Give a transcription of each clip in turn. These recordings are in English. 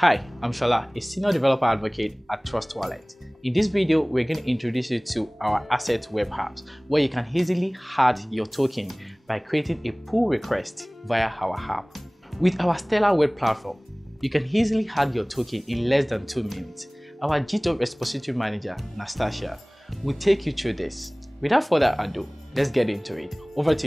Hi, I'm Shola, a senior developer advocate at Trust Wallet. In this video, we're going to introduce you to our asset web apps where you can easily add your token by creating a pull request via our app. With our Stellar web platform, you can easily add your token in less than two minutes. Our GitHub repository manager, Nastasia, will take you through this. Without further ado, let's get into it. Over to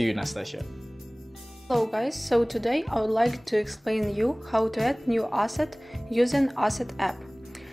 you, Nastasia. Hello guys, so today I would like to explain you how to add new asset using Asset app.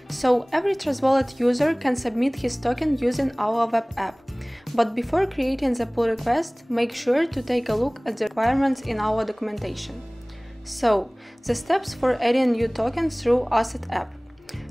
So every Trust Wallet user can submit his token using our web app. But before creating the pull request, make sure to take a look at the requirements in our documentation. So, the steps for adding new token through Asset app.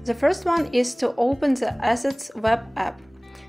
The first one is to open the Assets web app.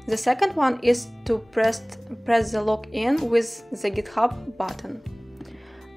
The second one is to press, press the login with the GitHub button.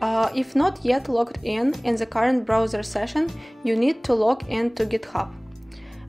Uh, if not yet logged in in the current browser session, you need to log in to GitHub.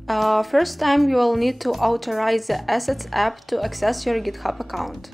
Uh, first time you will need to authorize the Assets app to access your GitHub account.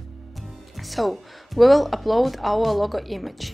So, we will upload our logo image.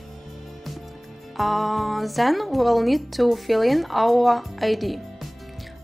Uh, then we will need to fill in our ID.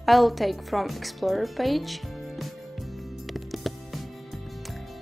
I'll take from Explorer page.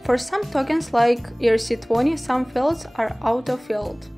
For some tokens like ERC20, some fields are auto-filled.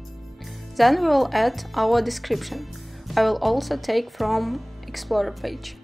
Then we will add our description. I will also take from Explorer page.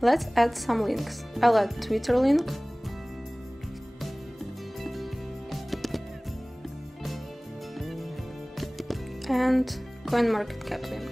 Let's add some links. I'll add Twitter link, and CoinMarketCap link.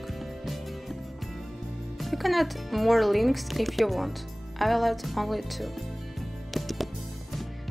You can add more links if you want. I will add only two.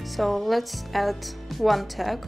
So let's add one tag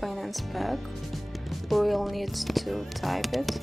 Binance Peg. We will need to type it.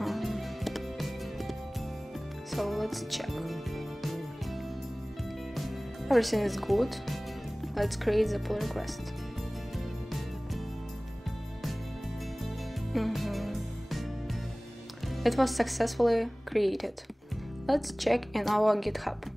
Um, so let's check. Everything is good. Let's create the pull request. Mm -hmm. It was successfully created. Let's check in our GitHub.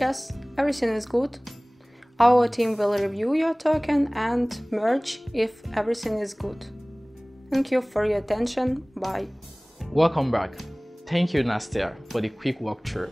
Yes, everything is good. Our team will review your token and merge if everything is good. Thank you for your attention. Bye. Welcome back. Thank you, Nastia, for the quick walkthrough.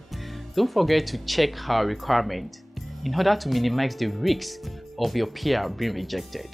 Don't forget to check our requirement in order to minimize the risk of your PR being rejected.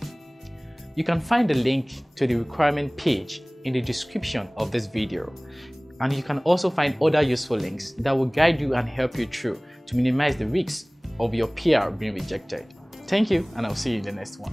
You can find the link to the requirement page in the description of this video. And you can also find other useful links that will guide you and help you through to minimize the risks of your PR being rejected. Thank you, and I'll see you in the next one.